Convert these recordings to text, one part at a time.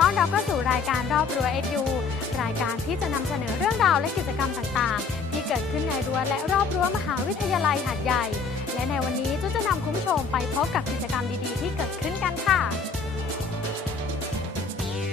ต้อนรับเข้าสู่รายการรอบรั้วเอ็ดูรายการที่จะนำเสนอเรื่องราวและกิจกรรมต่างๆ ที่เกิดขึ้นในรั้วและรอบรั้วมหาวิทยาลัยหาดใหญ่ และในวันนี้จุจะนำคุณผู้ชมไปพบกับกิจกรรมดีๆ ที่เกิดขึ้นกันค่ะ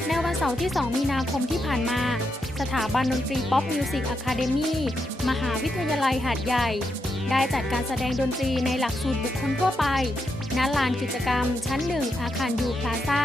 ในวันเสาร์ที่ 2 มีนาคมที่ผ่านมา สถาบันดนตรีป๊อปมิวสิกอะคาเดมีมหาวิทยาลัยหาดใหญ่ ได้จัดการแสดงดนตรีในหลักสูตรบุคคลทั่วไปณลานกิจกรรมชั้น1อาคารยูพลาซ่า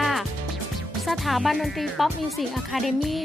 สถาบันดนตรีป๊อปมิวสิกอะคาเดมี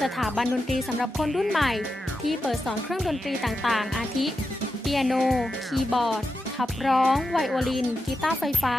สถาบันดนตรีสำหรับคนรุ่นใหม่ ที่เปิดสอนเครื่องดนตรีต่างๆ อาทิ เปียโน คีย์บอร์ด ขับร้อง ไวโอลิน กีตาร์ไฟฟ้า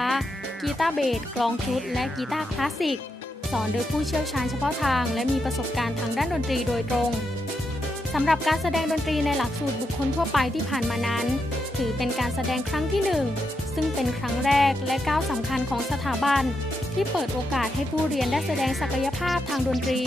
กีตาร์เบส กลองชุด และกีตาร์คลาสสิก สอนโดยผู้เชี่ยวชาญเฉพาะทาง และมีประสบการณ์ทางด้านดนตรีโดยตรงสำหรับการแสดงดนตรีในหลักสูตรบุคคลทั่วไปที่ผ่านมานั้น ถือเป็นการแสดงครั้งที่หนึ่ง และก้าวสำคัญของสถาบัน ที่เปิดโอกาสให้ผู้เรียนได้แสดงศักยภาพทางดนตรี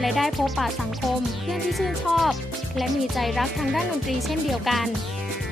และได้พบปะสังคมเพื่อนที่ชื่นชอบ และมีใจรักทางด้านดนตรีเช่นเดียวกัน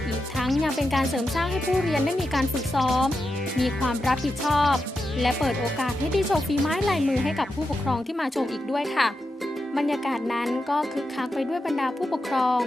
อีกทั้งยังเป็นการเสริมสร้างให้ผู้เรียนได้มีการฝึกซ้อม มีความรับผิดชอบ และเปิดโอกาสให้ได้โชว์ฝีไม้ลายมือให้กับผู้ปกครองที่มาชมอีกด้วยค่ะ บรรยากาศนั้นก็คึกคักไปด้วยบรรดาผู้ปกครอง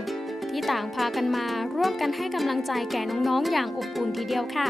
ที่ต่างพากันมาร่วมกันให้กำลังใจแก่น้องๆ อย่างอบอุ่นทีเดียวค่ะ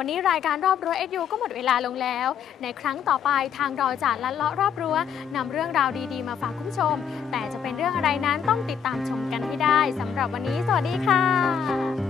วันนี้รายการรอบรั้วเอชยูก็หมดเวลาลงแล้ว ในครั้งต่อไปทางเราจะลัดเลาะรอบรั้วนำเรื่องราวดีๆ มาฝากคุณผู้ชม แต่จะเป็นเรื่องอะไรนั้นต้องติดตามชมกันให้ได้สำหรับวันนี้ สวัสดีค่ะ